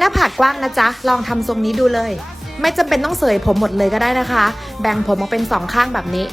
หน้าผากกว้างนะจ๊ะ ลองทำทรงนี้ดูเลย ไม่จำเป็นต้องเสยผมหมดเลยก็ได้นะคะ แบ่งผมออกเป็นสองข้างแบบนี้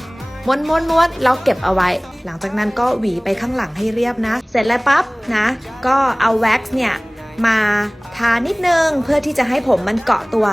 ม้วนม้วนม้วนแล้วเก็บเอาไว้ หลังจากนั้นก็หวีไปข้างหลังให้เรียบนะ เสร็จแล้วปั๊บนะ ก็เอาแว็กซ์เนี่ยมาทานิดนึงเพื่อที่จะให้ผมมันเกาะตัว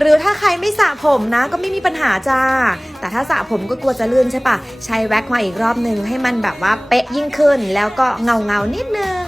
หรือถ้าใครไม่สระผมนะ ก็ไม่มีปัญหาจ้า แต่ถ้าสระผมก็กลัวจะลื่นใช่ปะใช้แว็กซ์มาอีกรอบนึงให้มันแบบว่าเป๊ะยิ่งขึ้น แล้วก็เงาเงานิดนึง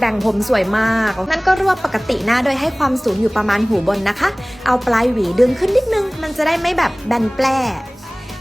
แบ่งผมสวยมาก นั่นก็รวบปกติหน้าโดยให้ความสูงอยู่ประมาณหูบนนะคะ เอาปลายหวีดึงขึ้นนิดนึง มันจะได้ไม่แบบแบนแปร่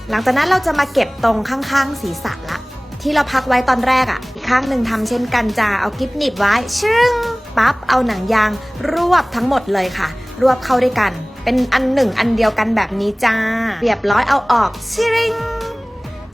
หลังจากนั้นเราจะมาเก็บตรงข้างๆ ศีรษะละ ที่เราพักไว้ตอนแรกอะ่ะ อีกข้างหนึ่งทำเช่นกันจ้าเอากิ๊บหนีบไว้ ชึ้งปั๊บเอาหนังยาง รวบทั้งหมดเลยค่ะ รวบเข้าด้วยกัน เป็นอันหนึ่งอันเดียวกันแบบนี้จ้า เรียบร้อยเอาออกชิริง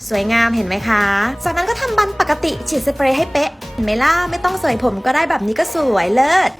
สวยงามเห็นไหมคะ จากนั้นก็ทำบันปกติฉีดสเปรย์ให้เป๊ะ เห็นไหมล่ะไม่ต้องเสยผมก็ได้แบบนี้ก็สวยเลิศ